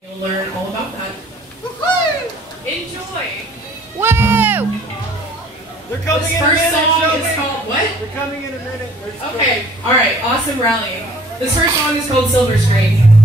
You'll learn all about that. Enjoy. Whoa! They're coming This in a minute, song Shelby. is called what? They're coming in a minute. Okay, alright, awesome rallying. This first song is called Silver String.